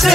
But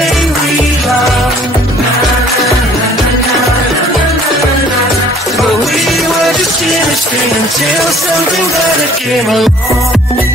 we were just kidding, until something better came along.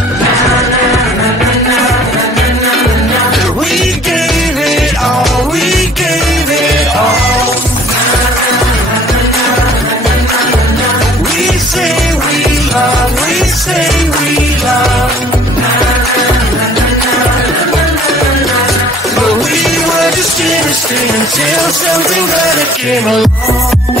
something better came along.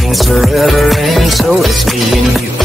things forever and so it's me and you.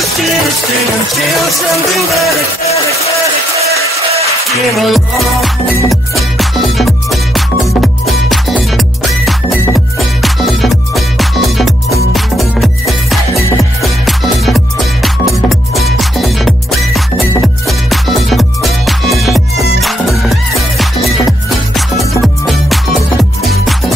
sing and sing until something better. Came along.